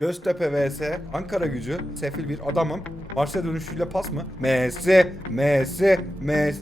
Göztepe vs Ankara gücü. Sefil bir adamım. Mars'a dönüşüyle pas mı? MS, MS, MS.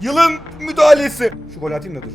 Yılın müdahalesi. Şu gol atayım da dur.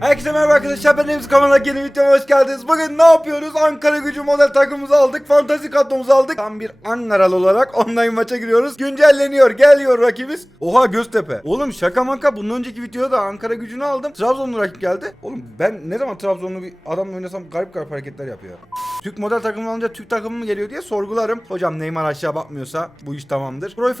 Herkese merhaba arkadaşlar ben Emz kanalına yeni videoma hoş geldiniz. Bugün ne yapıyoruz? Ankara gücü model takımımızı aldık. Fantastik kadromuzu aldık. Tam bir Ankaralı olarak online maça giriyoruz. Güncelleniyor. Geliyor rakibimiz. Oha Göztepe. Oğlum şaka maka bundan önceki videoda Ankara gücünü aldım. Trabzonlu rakip geldi. Oğlum ben ne zaman Trabzonlu bir adamla oynasam garip garip hareketler yapıyor. Türk model takımı alınca Türk takımı mı geliyor diye sorgularım. Hocam Neymar aşağı bakmıyorsa bu iş tamamdır. Cruyff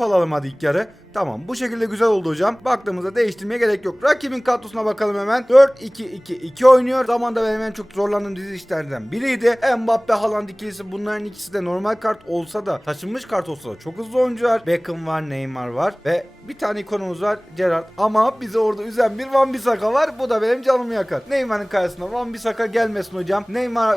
alalım hadi ilk yarı. Tamam bu şekilde güzel oldu hocam. Baktığımızda değiştirmeye gerek yok. Rakibin kadrosuna bakalım hemen. 4-2-2-2 oynuyor. Zamanda benim en çok zorlandığım dizi işlerden biriydi. Mbappe Haaland ikilisi bunların ikisi de normal kart olsa da taşınmış kart olsa da çok hızlı oyuncular. Beckham var, Neymar var ve bir tane ikonumuz var Gerrard. Ama bizi orada üzen bir Van Bissaka var. Bu da benim canımı yakar. Neymar'ın karşısına Van Bissaka gelmesin hocam. Neymar'a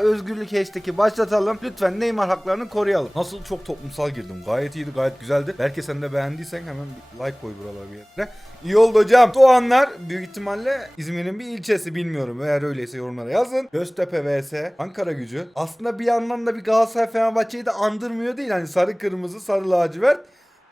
özgürlük hashtag'i başlatalım. Lütfen Neymar haklarını koruyalım. Nasıl çok toplumsal girdim. Gayet iyiydi, gayet güzeldi. Belki sen de beğendiysen hemen bir like koy buralara bir yerine. İyi oldu hocam. Doğanlar büyük ihtimalle İzmir'in bir ilçesi bilmiyorum. Eğer öyleyse yorumlara yazın. Göztepe vs Ankara gücü. Aslında bir yandan da bir Galatasaray Fenerbahçe'yi de andırmıyor değil. Hani sarı kırmızı sarı lacivert.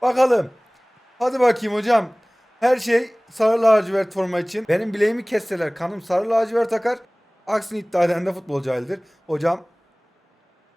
Bakalım. Hadi bakayım hocam. Her şey sarı lacivert forma için. Benim bileğimi kesseler kanım sarı lacivert takar. Aksini iddia eden de futbolcu halidir. Hocam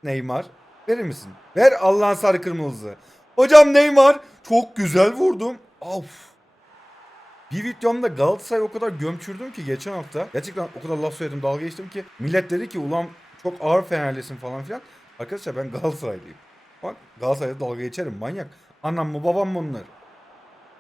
Neymar verir misin? Ver Allah'ın sarı kırmızı. Hocam Neymar çok güzel vurdum. Of. Bir videomda Galatasaray o kadar gömçürdüm ki geçen hafta. Gerçekten o kadar laf söyledim dalga geçtim ki. Millet dedi ki ulan çok ağır Fenerlisin falan filan. Arkadaşlar ben Galatasaraylıyım. Bak Galatasaray'da dalga geçerim manyak. Anam mı babam mı onlar?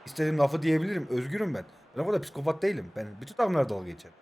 İstediğim lafı diyebilirim. Özgürüm ben. Ben kadar psikopat değilim. Ben bütün adamlara dalga geçerim.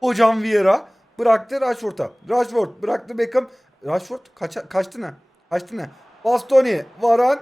Hocam Vieira bıraktı Rashford'a. Rashford bıraktı Beckham. Rashford kaça, kaçtı ne? Kaçtı ne? Bastoni, Varan.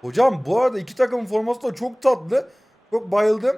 Hocam bu arada iki takımın forması da çok tatlı. Çok bayıldım.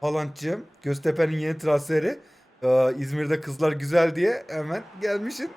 Haaland'cığım. Göztepe'nin yeni transferi. Ee, İzmir'de kızlar güzel diye hemen gelmişsin.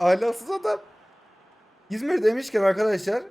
Ahlaksız adam. İzmir demişken arkadaşlar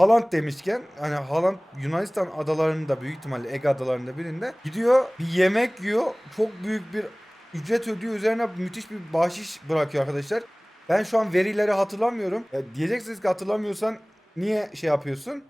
Haaland demişken hani Haaland Yunanistan adalarında büyük ihtimalle Ege adalarında birinde gidiyor bir yemek yiyor çok büyük bir ücret ödüyor üzerine müthiş bir bahşiş bırakıyor arkadaşlar. Ben şu an verileri hatırlamıyorum. Ya diyeceksiniz ki hatırlamıyorsan niye şey yapıyorsun?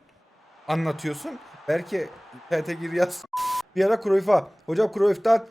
Anlatıyorsun. Belki PT gir yaz. Bir ara Cruyff'a. Hocam Cruyff'tan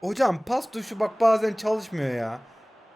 Hocam pas tuşu bak bazen çalışmıyor ya.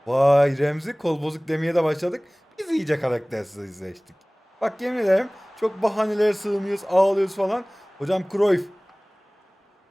Vay Remzi kol bozuk demeye de başladık. Biz iyice karaktersizleştik. Bak yemin ederim çok bahanelere sığmıyoruz, ağlıyoruz falan. Hocam Cruyff.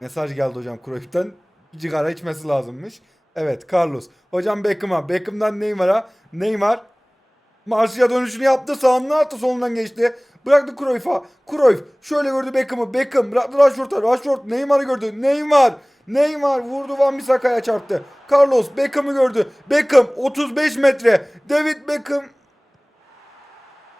Mesaj geldi hocam Cruyff'tan. Bir cigara içmesi lazımmış. Evet Carlos. Hocam Beckham'a. Beckham'dan Neymar'a. Neymar. Marsilya dönüşünü yaptı. Sağından attı solundan geçti. Bıraktı Cruyff'a. Cruyff şöyle gördü Beckham'ı. Beckham bıraktı Rashford'a. Rashford Neymar'ı gördü. Neymar. Neymar vurdu Van Bissaka'ya çarptı. Carlos Beckham'ı gördü. Beckham 35 metre. David Beckham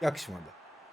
yakışmadı.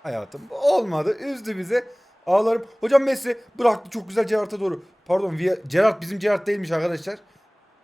Hayatım olmadı. Üzdü bizi. Ağlarım. Hocam Messi bıraktı çok güzel Gerrard'a doğru. Pardon Via- Gerrard bizim Gerrard değilmiş arkadaşlar.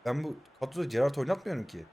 Ben bu kadroda Gerrard oynatmıyorum ki.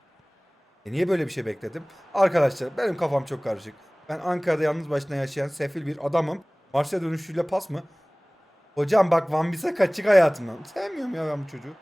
E niye böyle bir şey bekledim? Arkadaşlar benim kafam çok karışık. Ben Ankara'da yalnız başına yaşayan sefil bir adamım. Mars'a dönüşüyle pas mı? Hocam bak Van Bissaka çık hayatımdan. Sevmiyorum ya ben bu çocuğu.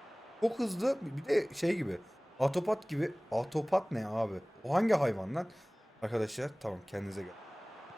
Çok hızlı bir de şey gibi. Autopat gibi. Autopat ne abi? O hangi hayvan lan? Arkadaşlar tamam kendinize gel.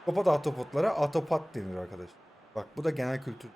Autopat autopotlara autopat denir arkadaş. Bak bu da genel kültür.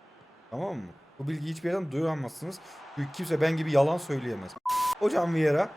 Tamam mı? Bu bilgiyi hiçbir yerden duyamazsınız. Çünkü kimse ben gibi yalan söyleyemez. Hocam Vieira.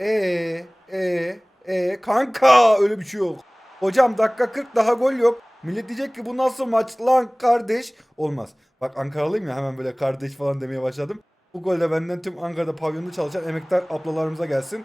Ee, ee, ee, kanka öyle bir şey yok. Hocam dakika 40 daha gol yok. Millet diyecek ki bu nasıl maç lan kardeş. Olmaz. Bak Ankaralıyım ya hemen böyle kardeş falan demeye başladım. Bu gol de benden tüm Ankara'da pavyonda çalışan emektar ablalarımıza gelsin.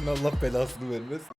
YouTuber'ın Allah belasını vermez.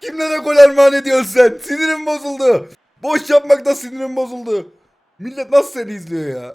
Kimlere gol armağan ediyorsun sen? Sinirim bozuldu. Boş yapmakta sinirim bozuldu. Millet nasıl seni izliyor ya?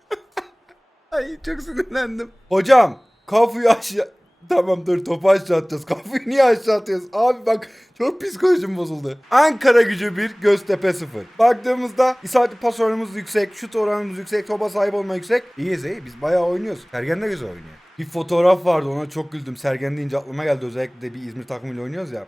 Ay çok sinirlendim. Hocam Kafu'yu aşağı... Tamam dur topu aşağı atacağız. Kafayı niye aşağı atıyoruz? Abi bak çok psikolojim bozuldu. Ankara gücü 1, Göztepe 0. Baktığımızda isabetli pas oranımız yüksek, şut oranımız yüksek, topa sahip olma yüksek. İyiyiz iyi biz bayağı oynuyoruz. Sergen de güzel oynuyor. Bir fotoğraf vardı ona çok güldüm. Sergen deyince aklıma geldi özellikle de bir İzmir takımıyla oynuyoruz ya.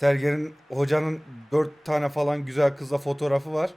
Sergen'in hocanın 4 tane falan güzel kızla fotoğrafı var.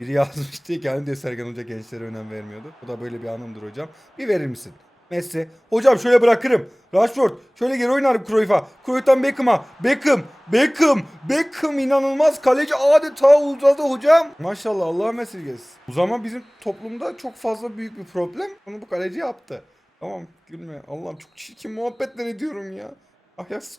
Biri yazmıştı ki hani diyor Sergen Hoca gençlere önem vermiyordu. Bu da böyle bir anımdır hocam. Bir verir misin? Messi. Hocam şöyle bırakırım. Rashford. Şöyle geri oynarım Cruyff'a. Cruyff'tan Beckham'a. Beckham. Beckham. Beckham inanılmaz. Kaleci adeta uzadı hocam. Maşallah Allah'a esirgesin. Bu zaman bizim toplumda çok fazla büyük bir problem. Bunu bu kaleci yaptı. Tamam gülme. Allah'ım çok çirkin muhabbetler ediyorum ya. Ahlaksız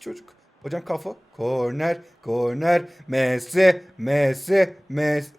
çocuk. Hocam kafa. Korner. Korner. Messi. Messi. Messi.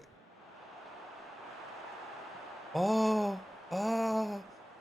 Aa, aa,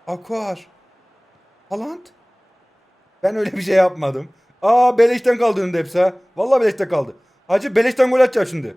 Aquar. Haaland. Ben öyle bir şey yapmadım. Aa beleşten kaldı önünde hepsi ha. Vallahi beleşten kaldı. Hacı beleşten gol atacak şimdi.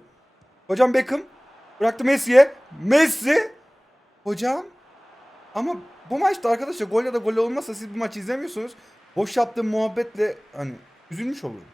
Hocam Beckham. Bıraktı Messi'ye. Messi. Hocam. Ama bu maçta arkadaşlar gol ya da gol olmazsa siz bu maçı izlemiyorsunuz. Boş yaptığım muhabbetle hani üzülmüş olurum.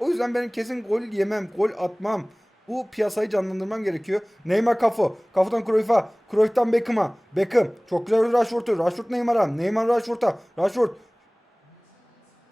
O yüzden benim kesin gol yemem, gol atmam. Bu piyasayı canlandırmam gerekiyor. Neymar Kafo. Kafo'dan Cruyff'a. Cruyff'tan Beckham'a. Beckham. Çok güzel bir Rashford'u. Rashford Neymar'a. Neymar Rashford'a. Rashford.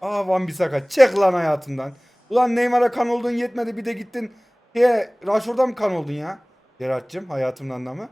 Aa Van Bissaka. Çek lan hayatımdan. Ulan Neymar'a kan olduğun yetmedi bir de gittin. He, Rashford'a mı kan oldun ya? Gerard'cığım hayatımdan da mı?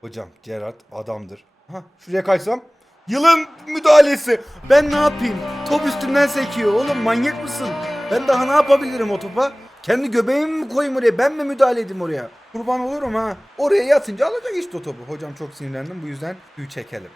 Hocam Gerard adamdır. Ha şuraya kaysam. Yılın müdahalesi. Ben ne yapayım? Top üstümden sekiyor. Oğlum manyak mısın? Ben daha ne yapabilirim o topa? Kendi göbeğimi mi koyayım oraya? Ben mi müdahale edeyim oraya? Kurban olurum ha. Oraya yatınca alacak işte o topu. Hocam çok sinirlendim. Bu yüzden tüy çekelim.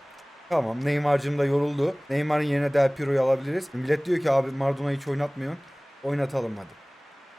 Tamam Neymar'cığım da yoruldu. Neymar'ın yerine Del Piro'yu alabiliriz. Millet diyor ki abi Maradona hiç oynatmıyorsun. Oynatalım hadi.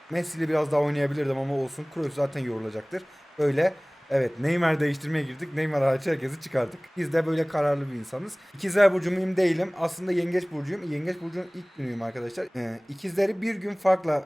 Messi'yle biraz daha oynayabilirdim ama olsun. Cruyff zaten yorulacaktır. Böyle evet Neymar değiştirmeye girdik. Neymar hariç herkesi çıkardık. Biz de böyle kararlı bir insanız. İkizler burcu muyum değilim. Aslında yengeç burcuyum. Yengeç burcunun ilk günüyüm arkadaşlar. Ee, ikizleri bir gün farkla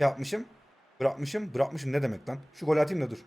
yapmışım. Bırakmışım. Bırakmışım ne demek lan? Şu gol atayım da dur.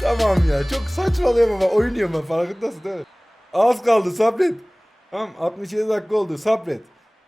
tamam ya çok saçmalıyorum ama oynuyorum ben farkındasın değil mi? Az kaldı sabret. Tamam 67 dakika oldu sabret.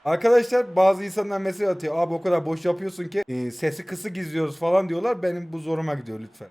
Arkadaşlar bazı insanlar mesaj atıyor. Abi o kadar boş yapıyorsun ki e, sesi kısık izliyoruz falan diyorlar. Benim bu zoruma gidiyor lütfen.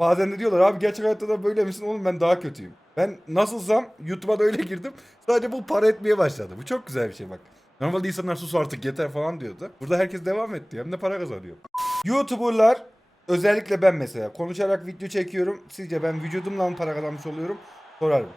Bazen de diyorlar abi gerçek hayatta da böyle misin? Oğlum ben daha kötüyüm. Ben nasılsam YouTube'a da öyle girdim. Sadece bu para etmeye başladı. Bu çok güzel bir şey bak. Normalde insanlar sus artık yeter falan diyordu. Burada herkes devam etti. Hem de para kazanıyor. YouTuber'lar özellikle ben mesela konuşarak video çekiyorum. Sizce ben vücudumla mı para kazanmış oluyorum? Sorarım.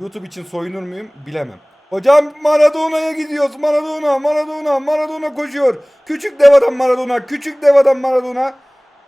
YouTube için soyunur muyum? Bilemem. Hocam Maradona'ya gidiyoruz. Maradona, Maradona, Maradona koşuyor. Küçük dev adam Maradona, küçük dev adam Maradona.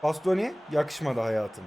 Bastoni yakışmadı hayatım.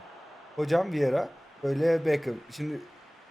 Hocam Vieira, böyle Beckham. Şimdi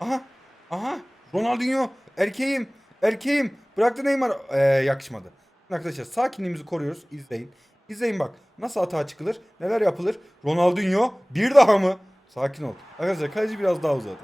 aha, aha Ronaldinho erkeğim, erkeğim. Bıraktı Neymar. Ee, yakışmadı. Arkadaşlar sakinliğimizi koruyoruz. İzleyin. İzleyin bak. Nasıl hata çıkılır? Neler yapılır? Ronaldinho bir daha mı? Sakin ol. Arkadaşlar kaleci biraz daha uzadı.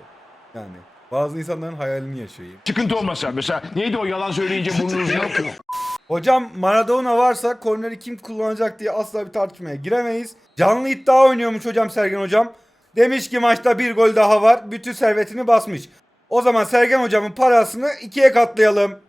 Yani bazı insanların hayalini yaşıyor. Sıkıntı olmasa mesela neydi o yalan söyleyince burnunuz yapıyor? Hocam Maradona varsa korneri kim kullanacak diye asla bir tartışmaya giremeyiz. Canlı iddia oynuyormuş hocam Sergen hocam. Demiş ki maçta bir gol daha var. Bütün servetini basmış. O zaman Sergen hocamın parasını ikiye katlayalım.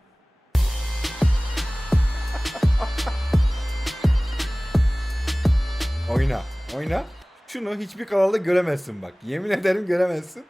oyna. Oyna. Şunu hiçbir kanalda göremezsin bak. Yemin ederim göremezsin.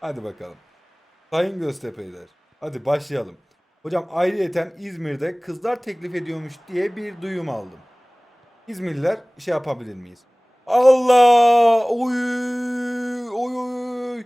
Hadi bakalım. Sayın Göztepe'liler. Hadi başlayalım. Hocam ayrıyeten İzmir'de kızlar teklif ediyormuş diye bir duyum aldım. İzmirliler şey yapabilir miyiz? Allah! Oy! Oy oy!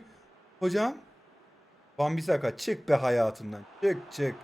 Hocam? Van Bissaka çık be hayatından. Çık çık.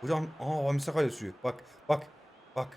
Hocam aa Van Bissaka yazıyor. Bak bak bak.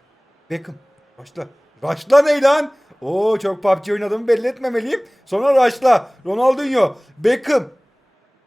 Beckham. Başla. Raşla ne lan? Oo çok PUBG oynadığımı belli etmemeliyim. Sonra Raşla. Ronaldinho. Beckham.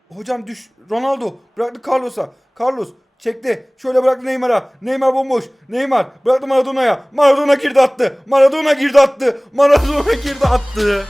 Hocam düş. Ronaldo. Bıraktı Carlos'a. Carlos çekti. Şöyle bıraktı Neymar'a. Neymar bomboş. Neymar bıraktı Maradona'ya. Maradona girdi attı. Maradona girdi attı. Maradona girdi attı.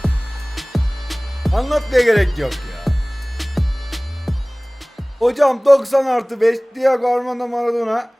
Anlatmaya gerek yok ya. Hocam 90 artı 5. Diego Armando Maradona.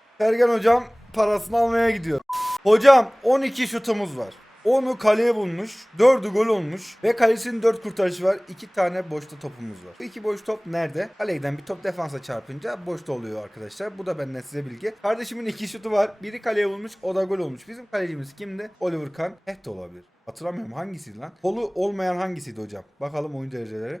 Sergen hocam parasını almaya gidiyor. Hocam 12 şutumuz var. 10'u kaleye bulmuş. 4'ü gol olmuş. Ve kalesinin 4 kurtarışı var. 2 tane boşta topumuz var. Bu iki boş top nerede? Kaleyden bir top defansa çarpınca boşta oluyor arkadaşlar. Bu da benden size bilgi. Kardeşimin iki şutu var. Biri kaleye bulmuş. O da gol olmuş. Bizim kalecimiz kimdi? Oliver Kahn. Eh de olabilir. Hatırlamıyorum hangisiydi lan? Kolu olmayan hangisiydi hocam? Bakalım oyun dereceleri.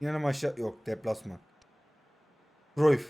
İnanın aşağı yok deplasman. Cruyff.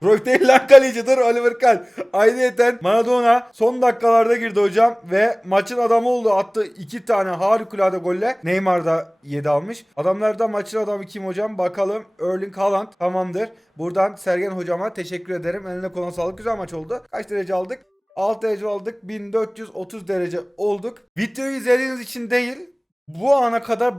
Cruyff değil lan kaleci dur Oliver Kahn. Ayrıyeten Maradona son dakikalarda girdi hocam ve maçın adamı oldu. Attı iki tane harikulade golle. Neymar da 7 almış. Adamlarda maçın adamı kim hocam? Bakalım. Erling Haaland tamamdır. Buradan Sergen hocama teşekkür ederim. Eline koluna sağlık. Güzel maç oldu. Kaç derece aldık? 6 derece aldık. 1430 derece olduk. Videoyu izlediğiniz için değil, bu ana kadar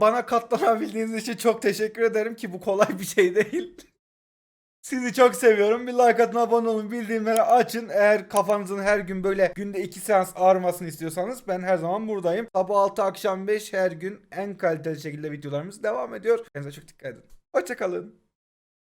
bana katlanabildiğiniz için çok teşekkür ederim ki bu kolay bir şey değil. Sizi çok seviyorum. Bir like atın, abone olun, bildirimleri açın. Eğer kafanızın her gün böyle günde 2 seans ağrımasını istiyorsanız ben her zaman buradayım. Sabah 6 akşam 5 her gün en kaliteli şekilde videolarımız devam ediyor. Kendinize çok dikkat edin. Hoşçakalın.